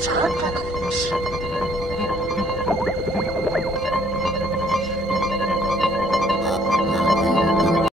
ちょっと